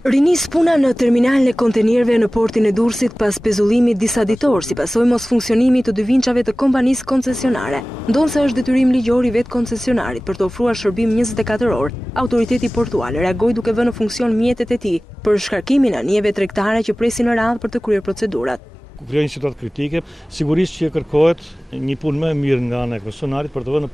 Rinis puna në terminalin e kontenierëve në portin e Durrësit pas pezullimit disaditor si pasojë e mosfunksionimit të dy vinçave të kompanisë koncesionare. Ndonëse është detyrim ligjor i vetë koncesionarit për të ofruar shërbim njëzet e katër orë, Autoriteti Portual reagoi duke vënë në funksion mjetet e tij për shkarkimin e anijeve tregtare që presin në radhë për të kryer procedurat. Kjo krijon një situatë kritike, sigurisht që kërkohet një punë më e mirë nga ana e koncesionarit për të vënë në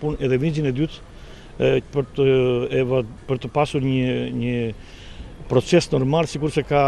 punë edhe vinçin e dytë për të e, për të pasur një një proces normal sikurse ka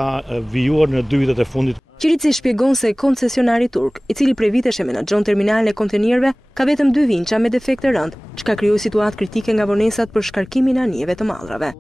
vijuar në dy vitet e fundit. Qirici shpjegon se koncesionari turk, i cili prej vitesh e menaxhon terminalin e kontenierëve, Ka vetëm dy vinça me defekte të rënda, çka krijoi situatë kritike nga vonesat për shkarkimin e anijeve të mallrave.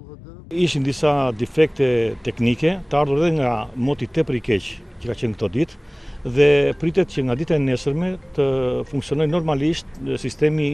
Ishin disa defekte teknike, të ardhur edhe nga moti tepër i keq që ka qenë këto ditë dhe pritet që nga dita e nesërme të funksionojë normalisht sistemi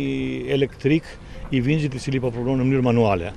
elektrik i vinçit i cili po punon në mënyrë manuale.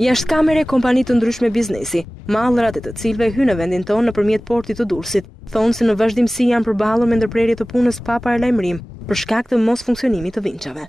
Jashtë kamere kompani të ndryshme biznesi, mallrat e të cilëve hyjnë në vendin tonë nëpërmjet portit të Durrësit, thonë se në vazhdimësi janë përballur me ndërprerje të punës pa paralajmërim për shkak të mosfunksionimit të vinçave.